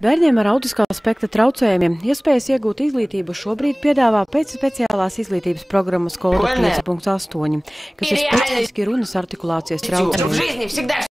Bērniem ar autiskā spektra traucējumiem iespējas iegūt izglītību šobrīd piedāvā pēc speciālās izglītības programmas koda 5.8, kas ir specifiski runas artikulācijas traucējumi.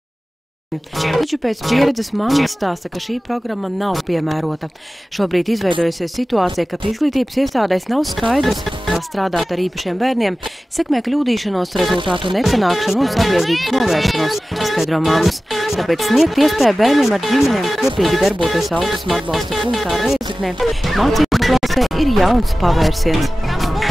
Taču pēc pieredzes mamma stāsta, ka šī programma nav piemērota. Šobrīd izveidojusies situācija, kad izglītības iestādēs nav skaidrs, kā strādāt ar īpašiem bērniem, sekmē kļūdīšanos, rezultātu nepanākšanu un sabiedrības novēršanos, skaidro mammas. Tāpēc sniegt iespēju bērniem ar ģimenēm kopīgi darboties autismu atbalsta punktā Reizeknē mācību klasē ir jauns pavērsiens.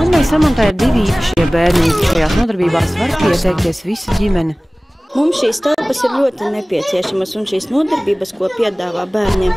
Mammai Samantai ir divi īpašie bērni. Šajās nodarbībās var pieteikties visa ģimene. Mums šīs telpas ir ļoti nepieciešamas, un šīs nodarbības, ko piedāvā bērniem,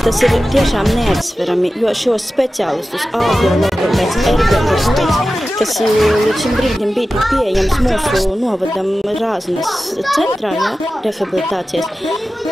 tas ir tiešām neatsverami, jo šos speciālistus, audiologopēds, ergoterapeits, kas līdz šim brīdim bija tik pieejams mūsu novadam Rāznas centrā, ja, rehabilitācijas,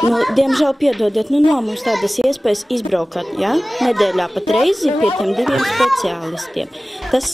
nu, diemžēl piedodiet, nu nav mums tādas iespējas izbraukt, ja, nedēļā pat reizi pie tiem diviem speciālistiem. Tas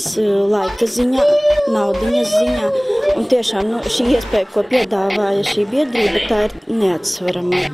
laika ziņā, naudiņas ziņā, un tiešām nu, šī iespēja, ko piedāvāja šī biedrība, tā ir neatsverama.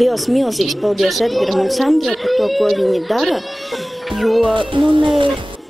Liels, milzīgs paldies Edgaram un Sandrai par to, ko viņi dara, jo nu, ne,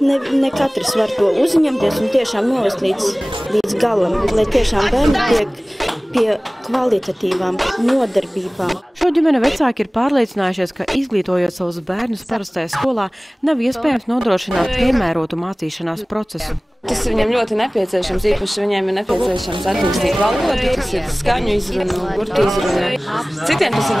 ne, ne katrs var to uzņemties un tiešām novest līdz, līdz galam, lai tiešām bērni tiek pie kvalitatīvām nodarbībām. Šo ģimene vecāki ir pārliecinājušies, ka izglītojot savus bērnus parastajā skolā, nav iespējams nodrošināt piemērotu mācīšanās procesu. Tas viņam ļoti nepieciešams. Īpaši viņiem ir nepieciešams attīstīt valodu, tas ir skaņu izrunu, burtu izrunu. Citiem tas ir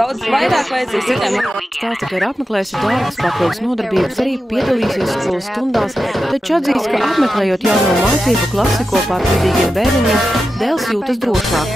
daudz vairāk vajadzīgs. Citiem stāsta, ka ir apmeklējusi dārgas papildus nodarbības, arī piedalīsies skolas stundās, taču atzīst, ka apmeklējot jauno mācību klasi kopā ar līdzīgiem bērniņiem, dēls jūtas drošāk.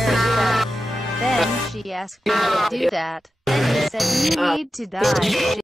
Then she asked me to do that. Then he said you need to die.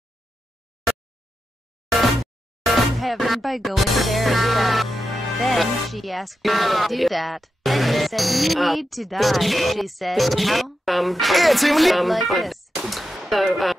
Heaven by going there. Then she asked me to do that. Then he said you need to die. She said how? Этим ли... Like this.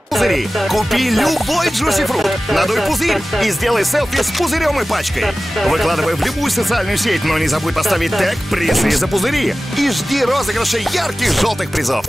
Пузыри. Купи любой Juicy Fruit. Надуй пузырь и сделай селфи с пузырем и пачкой. Выкладывай в любую социальную сеть, но не забудь поставить тег «Призы за пузыри» и жди розыгрыша ярких желтых призов.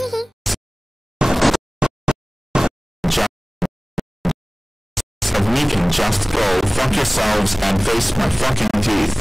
we can just go fuck yourselves and face my fucking teeth.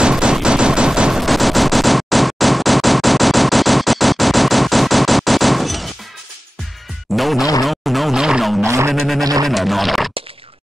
No, no, no, no, no, no, no, no, no, no, no, no, no, no, no.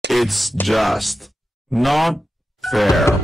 It's just not fair.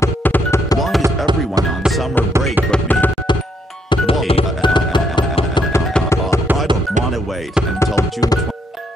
Why is everyone on summer break but me? Why? I don't want to wait until June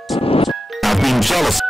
20th. I've been jealous.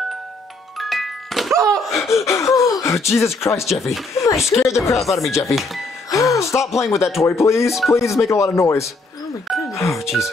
Oh, Jesus Christ, Jeffy. you scared the crap out of me, Jeffy. Stop playing with that toy, please. Please, make a lot of noise. Oh my goodness. Oh, Jesus.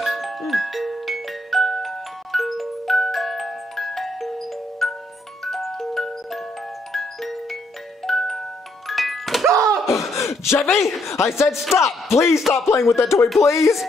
Ah! Jeffy! I said stop! Please stop playing with that toy, please!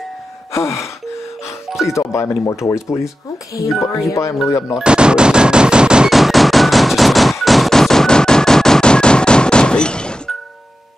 please don't buy him any more toys, please. Okay, you, bu- Mario. you buy him really obnoxious toys.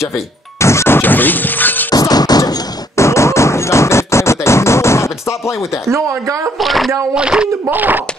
Jeffy. Jeffy. Stop! Jeffy. You're not finished playing with that. You know what happened. Stop playing with that. No, I gotta find out what's in the box.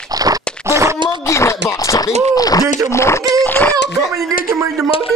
There's a monkey in that box, Jeffy. There's a monkey in there? Come on, you get to make the monkey?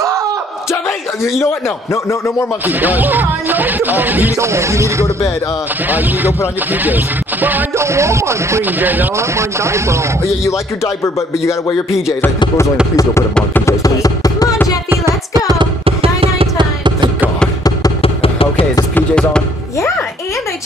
Ah! Jeffy! You, you know what? No, no, no, no more monkey. Uh, I like the uh, monkey. you, need, you need to go to bed. Uh, uh, you need to go put on your PJs. But I don't want my PJs. I want my diaper on. Uh, You, you like your diaper, but, but you gotta wear your PJs. Like, Rosalina, please go put them on PJs, please.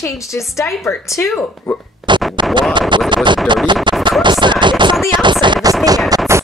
Changed his diaper too. Why? Was it, was it dirty? Of course not. It's on the outside of his pants.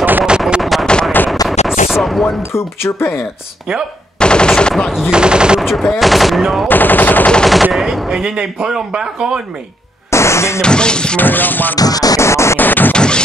Someone pooped my pants. Someone pooped your pants. Yep. It's not you that pooped your pants? No, someone did, and then they put them back on me. And then the paint smeared on my back and on me.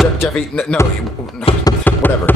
Je- Jeffy, no, no, whatever.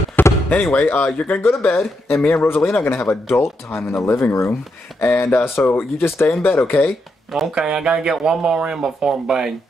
Anyway, uh, you're gonna go to bed, and me and Rosalina are gonna have adult time in the living room. And uh, so you just stay in bed, okay? Okay, I gotta get one more in before bed.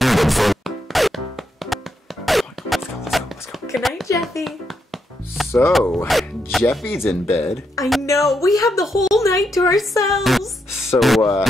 Let's go, let's go, let's go. Good night, Jeffy. So, Jeffy's in bed. I know. We have the whole night to ourselves. So, uh,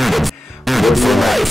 Good for life.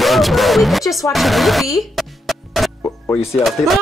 Don't We could just watch a movie. Well, you see, I was thinking.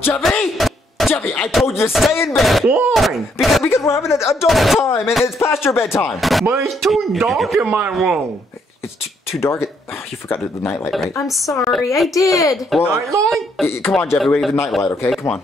Jeffy! Jeffy, I told you to stay in bed! Why? Because, because we're having an adult time and it's past your bedtime! But it's too dark in my room. It's too, too dark. It, oh, you forgot the, the nightlight, right? I'm sorry, I did. Well, Nightlight? y- y- come on, Jeffy, we need the nightlight, okay? Come on.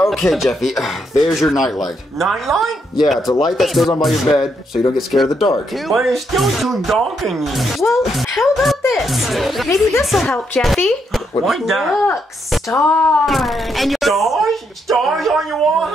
Okay, Jeffy, there's your nightlight. Nightlight? Yeah, it's a light that stays on by your bed so you don't get scared of the dark. But it's still too dark in here. Well, how about this? Maybe this will help, Jeffy. What's that? Look, stars. And your Stars? Stars on your wall?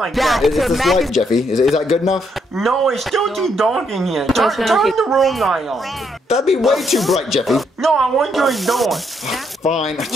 like that? Is, is this light, Jeffy? Is, is that good enough? No, it's still too dark in here. Turn, turn the room light on. That'd be way too bright, Jeffy. No, I want you to do it. Fine.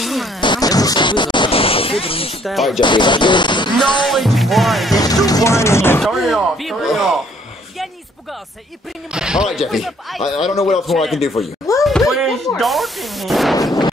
Alright, Jeffy, is that good? No, it's bright. It's too bright in here. Turn it off. Turn it off. Я не испугался и принимаю. Alright, Jeffy. I, I don't know what else more I can do for you. Whoa, But wait, it's one more. dark in here.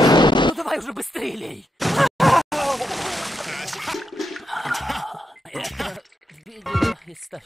Ну давай уже быстрее лей.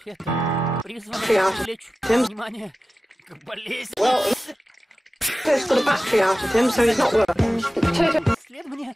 Видеоэстафета призвана привлечь внимание к болезни. Исследование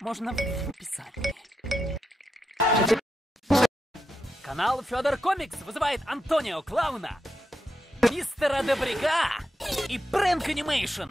можно в описании. Канал Федор Комикс вызывает Антонио Клауна, мистера Добряка и Прэнк Анимейшн.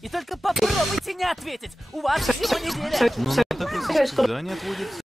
И только попробуйте не ответить. У вас всего неделя. Прэнк Анимейшн.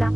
На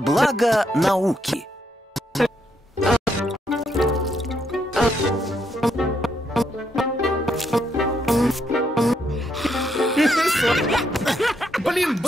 благо науки.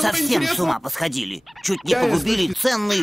Совсем с ума посходили. Чуть не погубили ценный...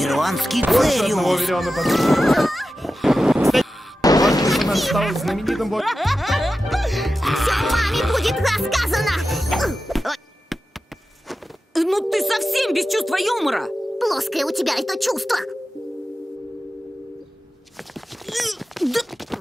Перуанский цериус. Все маме будет рассказано! Ну ты совсем без чувства юмора! Плоское у тебя это чувство!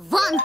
Вон!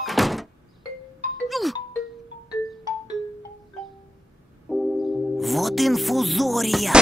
Вот инфузория.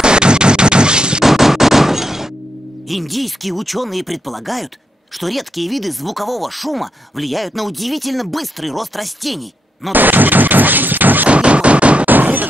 Индийские ученые предполагают, что редкие виды звукового шума влияют на удивительно быстрый рост растений. Но Этот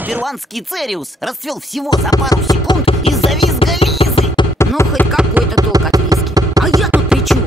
перуанский цериус расцвел всего за пару секунд из-за визга Лизы. Ну, хоть какой-то толк от виски. А я тут при чем?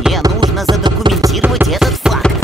Мне нужно задокументировать этот факт.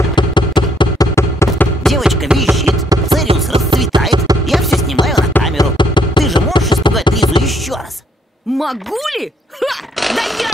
Девочка визжит, цериус расцветает, я все снимаю на камеру. Ты же можешь испугать Лизу еще раз? Могу ли?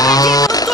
Ха!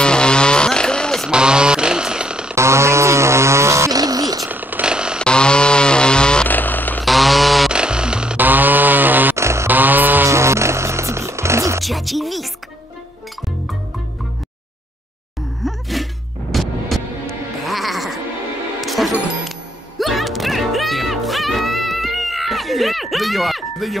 哎呦哎呦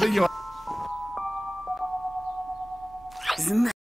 哎呦哎呦